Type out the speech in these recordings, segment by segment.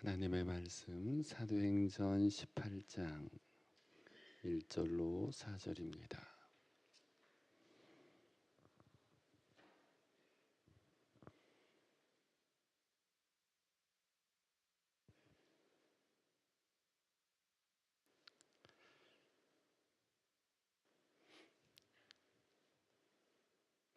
하나님의 말씀 사도행전 18장 1절로 4절입니다.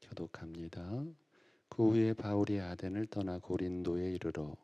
교독합니다. 그 후에 바울이 아덴을 떠나 고린도에 이르러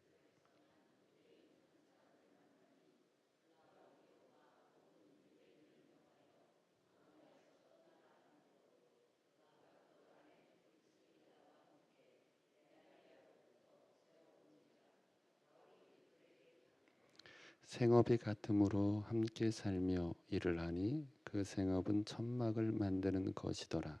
생업이 같으므로 함께 살며 일을 하니 그 생업은 천막을 만드는 것이더라.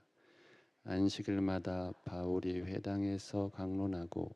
안식일마다 바울이 회당에서 강론하고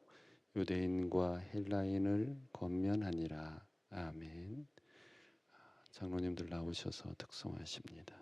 유대인과 헬라인을 권면하니라. 아멘. 장로님들 나오셔서 특송하십니다.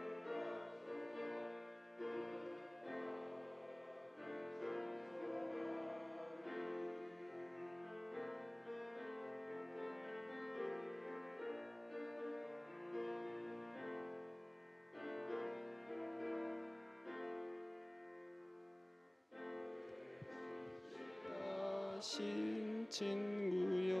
하신 친구여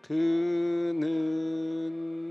그는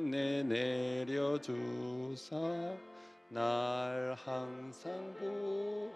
내 내려주사 날 항상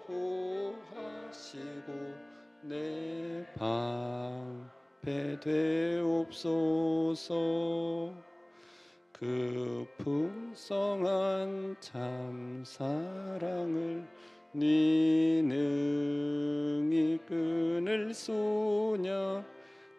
보호하시고 내 방패 되옵소서. 그 풍성한 참 사랑을 네 능히 끊을 소냐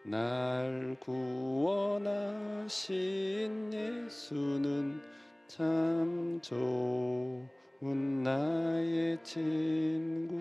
날 구원하신 예수는 참 좋은 나의 친구.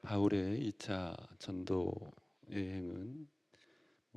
바울의 2차 전도 여행은 뭐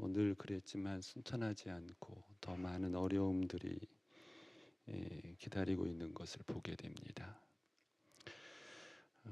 늘 그랬지만 순탄하지 않고 더 많은 어려움들이 예, 기다리고 있는 것을 보게 됩니다. 어,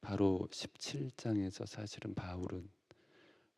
바로 17장에서 사실은 바울은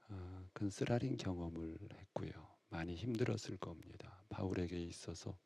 어, 큰 쓰라린 경험을 했고요. 많이 힘들었을 겁니다. 바울에게 있어서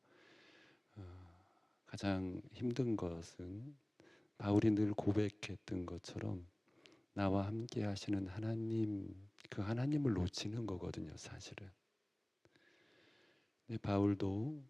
어, 가장 힘든 것은 바울이 늘 고백했던 것처럼 나와 함께 하시는 하나님 그 하나님을 놓치는 거거든요, 사실은. 근 바울도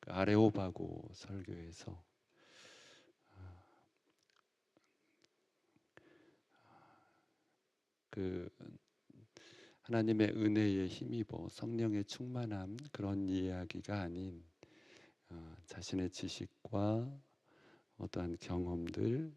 그 아레오바고 설교에서 어, 그 하나님의 은혜에 힘입어 성령의 충만함 그런 이야기가 아닌 어, 자신의 지식과 어떠한 경험들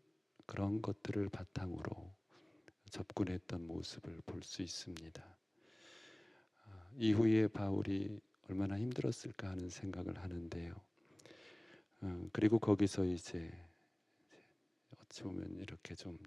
그런 것들을 바탕으로 접근했던 모습을 볼 수 있습니다. 어, 이후에 바울이 얼마나 힘들었을까 하는 생각을 하는데요. 어, 그리고 거기서 이제 어찌 보면 이렇게 좀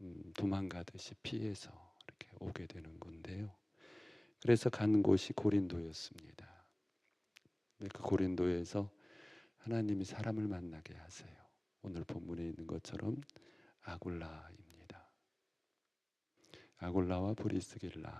음, 도망가듯이 피해서 이렇게 오게 되는 건데요. 그래서 간 곳이 고린도였습니다. 그 고린도에서 하나님이 사람을 만나게 하세요. 오늘 본문에 있는 것처럼 아굴라입니다. 아굴라와 브리스길라.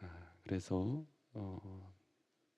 아, 그래서 어,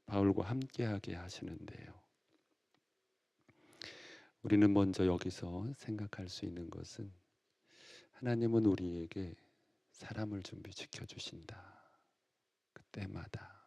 바울과 함께하게 하시는데요. 우리는 먼저 여기서 생각할 수 있는 것은 하나님은 우리에게 사람을 준비시켜 주신다. 그때마다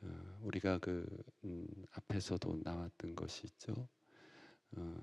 어, 우리가 그 음, 앞에서도 나왔던 것이 있죠. 어,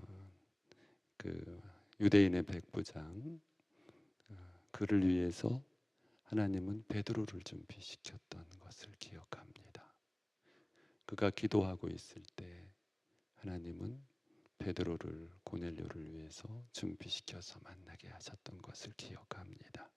그 유대인의 백부장 어, 그를 위해서 하나님은 베드로를 준비시켰던 것을 기억합니다. 그가 기도하고 있을 때 하나님은 베드로를 고넬료를 위해서 준비시켜서 만나게 하셨던 것을 기억합니다.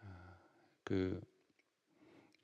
아, 그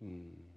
음,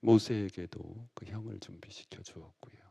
모세에게도 그 형을 준비시켜 주었고요.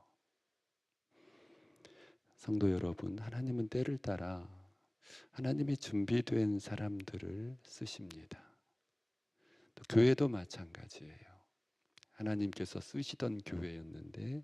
성도 여러분, 하나님은 때를 따라 하나님이 준비된 사람들을 쓰십니다. 또 교회도 마찬가지예요. 하나님께서 쓰시던 교회였는데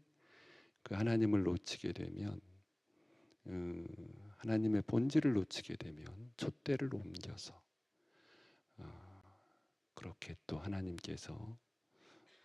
그 하나님을 놓치게 되면 음, 하나님의 본질을 놓치게 되면 촛대를 옮겨서 어, 그렇게 또 하나님께서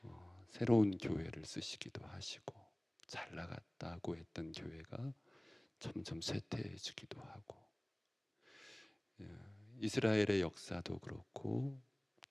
어, 새로운 교회를 쓰시기도 하시고 잘 나갔다고 했던 교회가 점점 쇠퇴해지기도 하고 예, 이스라엘의 역사도 그렇고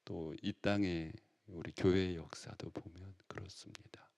또 이 땅의 우리 교회의 역사도 보면 그렇습니다.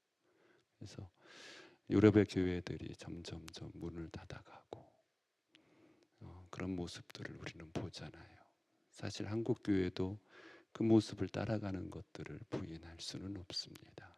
그래서 유럽의 교회들이 점점점 문을 닫아가고 어, 그런 모습들을 우리는 보잖아요. 사실 한국 교회도 그 모습을 따라가는 것들을 부인할 수는 없습니다.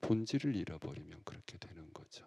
본질을 잃어버리면 그렇게 되는 거죠.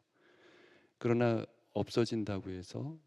그러나 없어진다고 해서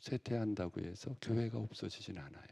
쇠퇴한다고 해서 교회가 없어지진 않아요.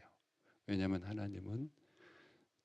왜냐하면 하나님은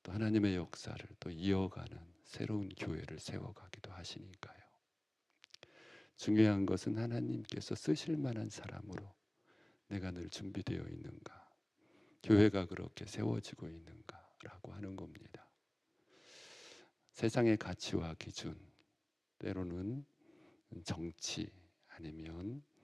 또 하나님의 역사를 또 이어가는 새로운 교회를 세워가기도 하시니까요. 중요한 것은 하나님께서 쓰실 만한 사람으로 내가 늘 준비되어 있는가, 교회가 그렇게 세워지고 있는가라고 하는 겁니다. 세상의 가치와 기준, 때로는 정치 아니면 어,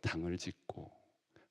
당을 짓고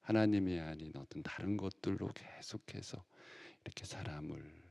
하나님이 아닌 어떤 다른 것들로 계속해서 이렇게 사람을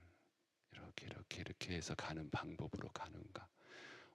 이렇게 이렇게 이렇게 해서 가는 방법으로 가는가?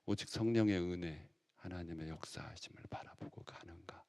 오직 성령의 은혜 하나님의 역사하심을 바라보고 가는가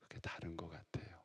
그게 다른 것 같아요.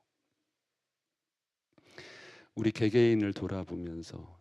우리 개개인을 돌아보면서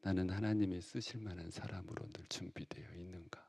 나는 하나님이 쓰실 만한 사람으로 늘 준비되어 있는가?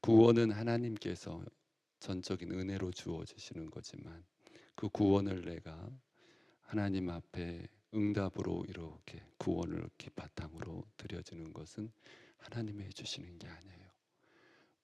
구원은 하나님께서 전적인 은혜로 주어지시는 거지만 그 구원을 내가 하나님 앞에 응답으로 이렇게 구원을 기바탕으로 드려지는 것은 하나님이 해주시는 게 아니에요.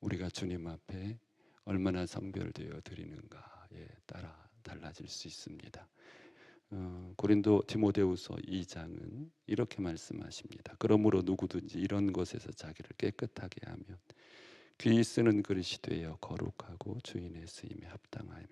우리가 주님 앞에 얼마나 성별되어 드리는가에 따라 달라질 수 있습니다. 어, 고린도 디모데후서 2장은 이렇게 말씀하십니다. 그러므로 누구든지 이런 것에서 자기를 깨끗하게 하면 귀 쓰는 그릇이 되어 거룩하고 주인의 쓰임에 합당하며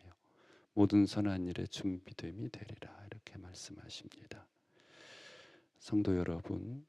모든 선한 일에 준비됨이 되리라 이렇게 말씀하십니다. 성도 여러분,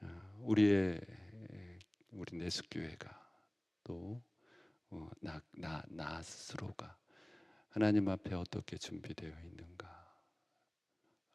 어, 우리의 우리 내숙교회가 또 어, 나, 나, 나 스스로가 하나님 앞에 어떻게 준비되어 있는가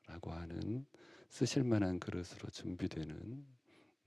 라고 하는 쓰실 만한 그릇으로 준비되는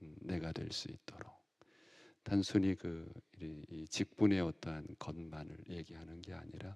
음, 내가 될 수 있도록 단순히 그이 직분의 어떠한 것만을 얘기하는 게 아니라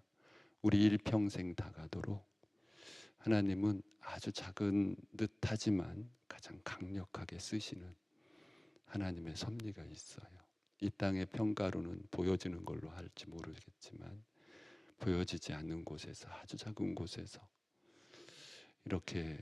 우리 일평생 다가도록 하나님은 아주 작은 듯하지만 가장 강력하게 쓰시는 하나님의 섭리가 있어요. 이 땅의 평가로는 보여지는 걸로 할지 모르겠지만 보여지지 않는 곳에서 아주 작은 곳에서 이렇게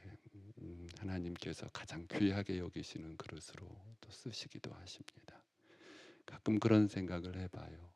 음, 하나님께서 가장 귀하게 여기시는 그릇으로 또 쓰시기도 하십니다. 가끔 그런 생각을 해봐요.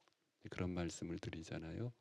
그런 말씀을 드리잖아요.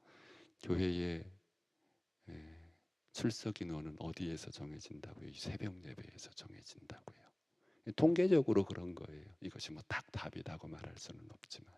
교회에 예, 출석 인원은 어디에서 정해진다고요? 이 새벽 예배에서 정해진다고요. 통계적으로 그런 거예요. 이것이 뭐 딱 답이라고 말할 수는 없지만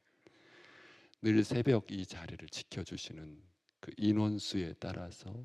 늘 새벽 이 자리를 지켜주시는 그 인원수에 따라서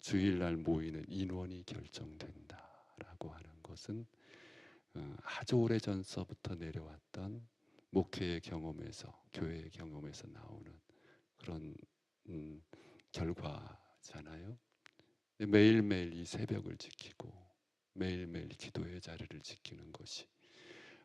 주일날 모이는 인원이 결정된다라고 하는 것은 어, 아주 오래 전서부터 내려왔던 목회의 경험에서 교회의 경험에서 나오는 그런 음, 결과잖아요. 매일매일 이 새벽을 지키고 매일매일 기도의 자리를 지키는 것이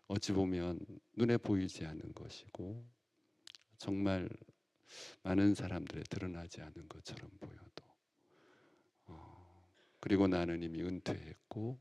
어찌 보면 눈에 보이지 않는 것이고 정말 많은 사람들의 드러나지 않은 것처럼 보여도 어, 그리고 나는 이미 은퇴했고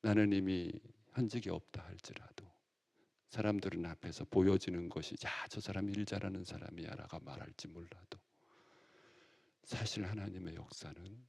나는 이미 현직이 없다 할지라도 사람들은 앞에서 보여지는 것이 야 저 사람 일 잘하는 사람이야라고 말할지 몰라도 사실 하나님의 역사는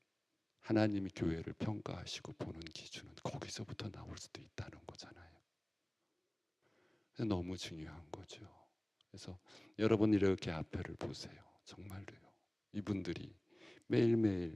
하나님이 교회를 평가하시고 보는 기준은 거기서부터 나올 수도 있다는 거잖아요. 너무 중요한 거죠. 그래서 여러분 이렇게 앞에를 보세요. 정말로요. 이분들이 매일매일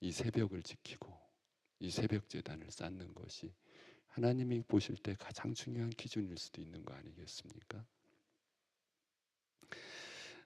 이 새벽을 지키고 이 새벽 재단을 쌓는 것이 하나님이 보실 때 가장 중요한 기준일 수도 있는 거 아니겠습니까?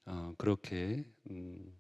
어, 그렇게 음,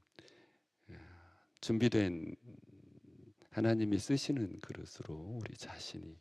준비된 하나님이 쓰시는 그릇으로 우리 자신이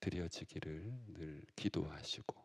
드려지기를 늘 기도하시고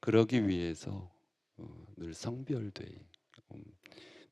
그러기 위해서 어, 늘 성별되이 음,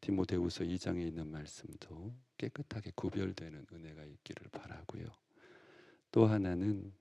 디모데후서 2장에 있는 말씀도 깨끗하게 구별되는 은혜가 있기를 바라고요. 또 하나는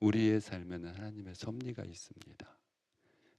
우리의 삶에는 하나님의 섭리가 있습니다.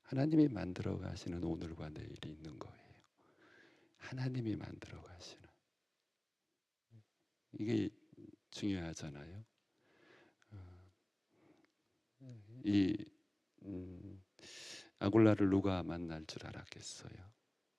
하나님이 만들어 가시는 오늘과 내일이 있는 거예요. 하나님이 만들어 가시는 이게 중요하잖아요. 어, 이 음, 아골라를 누가 만날 줄 알았겠어요.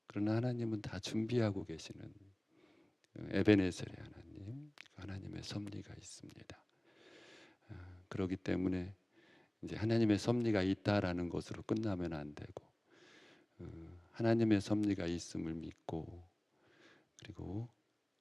그러나 하나님은 다 준비하고 계시는 어, 에베네셀의 하나님, 하나님의 섭리가 있습니다. 어, 그렇기 때문에 이제 하나님의 섭리가 있다라는 것으로 끝나면 안 되고 하나님의 섭리가 있음을 믿고 그리고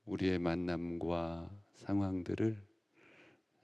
우리의 만남과 상황들을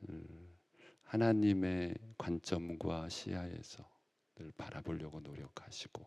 음, 하나님의 관점과 시야에서 늘 바라보려고 노력하시고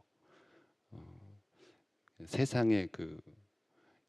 어, 세상의 그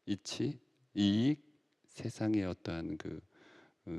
이치, 이익, 세상의 어떠한 그 어,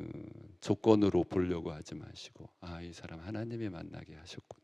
조건으로 보려고 하지 마시고 아 이 사람 하나님이 만나게 하셨구나.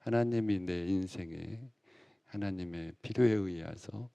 하나님이 내 인생에 하나님의 필요에 의해서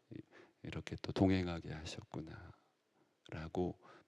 이렇게 또 동행하게 하셨구나라고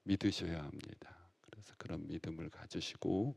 믿으셔야 합니다. 그래서 그런 믿음을 가지시고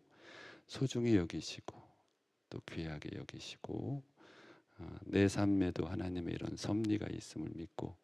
소중히 여기시고 또 귀하게 여기시고 어, 내 삶에도 하나님의 이런 섭리가 있음을 믿고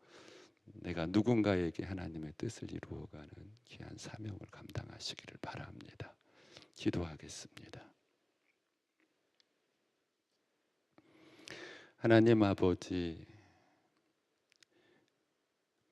내가 누군가에게 하나님의 뜻을 이루어가는 귀한 사명을 감당하시기를 바랍니다. 기도하겠습니다. 하나님 아버지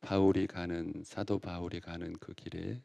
바울이 가는 사도 바울이 가는 그 길에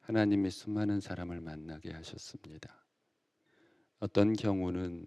하나님이 수많은 사람을 만나게 하셨습니다. 어떤 경우는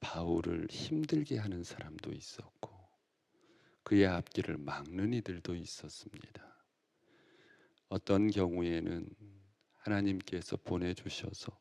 바울을 힘들게 하는 사람도 있었고 그의 앞길을 막는 이들도 있었습니다. 어떤 경우에는 하나님께서 보내주셔서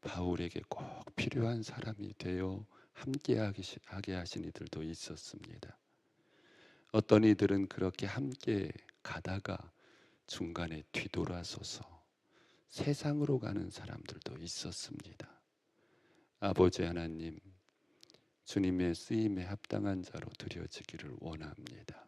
바울에게 꼭 필요한 사람이 되어 함께하게 하신 이들도 있었습니다. 어떤 이들은 그렇게 함께 가다가 중간에 뒤돌아서서 세상으로 가는 사람들도 있었습니다. 아버지 하나님, 주님의 쓰임에 합당한 자로 드려지기를 원합니다.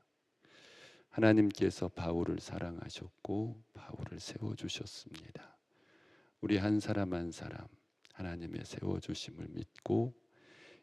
하나님께서 바울을 사랑하셨고 바울을 세워 주셨습니다. 우리 한 사람 한 사람 하나님의 세워 주심을 믿고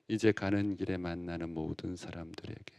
이제 가는 길에 만나는 모든 사람들에게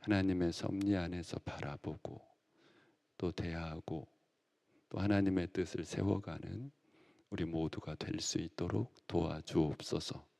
하나님의 섭리 안에서 바라보고 또 대하고 또 하나님의 뜻을 세워가는 우리 모두가 될 수 있도록 도와주옵소서.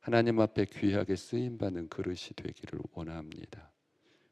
하나님 앞에 귀하게 쓰임 받는 그릇이 되기를 원합니다.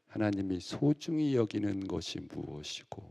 하나님이 소중히 여기는 것이 무엇이고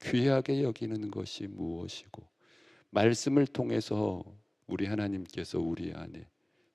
귀하게 여기는 것이 무엇이고 말씀을 통해서 우리 하나님께서 우리 안에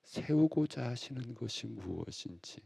세우고자 하시는 것이 무엇인지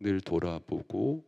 늘 돌아보고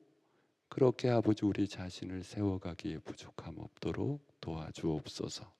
그렇게 아버지 우리 자신을 세워가기에 부족함 없도록 도와주옵소서.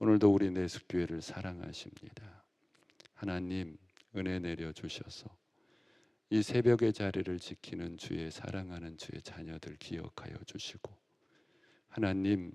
오늘도 우리 내숙교회를 사랑하십니다. 하나님 은혜 내려 주셔서 이 새벽의 자리를 지키는 주의 사랑하는 주의 자녀들 기억하여 주시고 하나님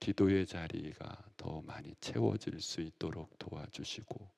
기도의 자리가 더 많이 채워질 수 있도록 도와주시고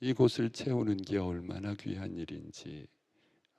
이곳을 채우는 게 얼마나 귀한 일인지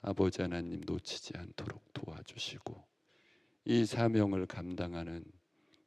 아버지 하나님 놓치지 않도록 도와주시고 이 사명을 감당하는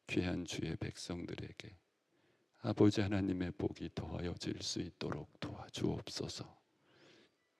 귀한 주의 백성들에게 아버지 하나님의 복이 더하여질 수 있도록 도와주옵소서.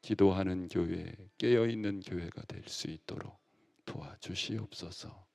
기도하는 교회, 깨어 있는 교회가 될 수 있도록 도와주시옵소서.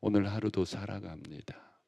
오늘 하루도 살아갑니다.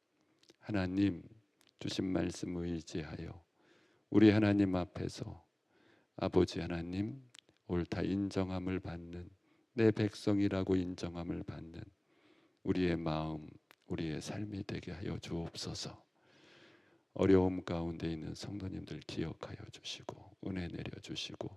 하나님 주신 말씀 의지하여 우리 하나님 앞에서 아버지 하나님 옳다 인정함을 받는 내 백성이라고 인정함을 받는 우리의 마음, 우리의 삶이 되게 하여 주옵소서. 어려움 가운데 있는 성도님들 기억하여 주시고 은혜 내려 주시고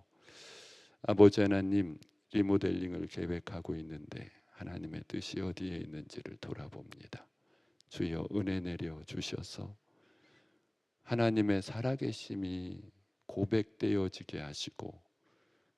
아버지 하나님 리모델링을 계획하고 있는데 하나님의 뜻이 어디에 있는지를 돌아봅니다. 주여 은혜 내려 주셔서 하나님의 살아계심이 고백되어지게 하시고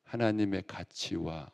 하나님의 가치와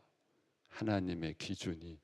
하나님의 기준이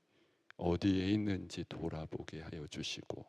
어디에 있는지 돌아보게 하여 주시고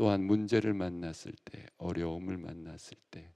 또한 문제를 만났을 때 어려움을 만났을 때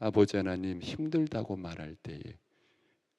아버지 하나님 힘들다고 말할 때에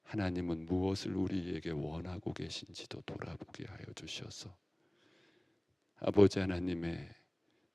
하나님은 무엇을 우리에게 원하고 계신지도 돌아보게 하여 주셔서 아버지 하나님의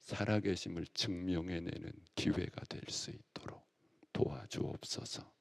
살아계심을 증명해내는 기회가 될 수 있도록 도와주옵소서.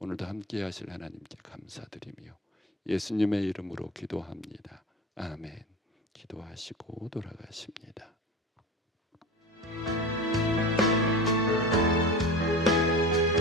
오늘도 함께 하실 하나님께 감사드리며 예수님의 이름으로 기도합니다. 아멘. 기도하시고 돌아가십니다. Thank you.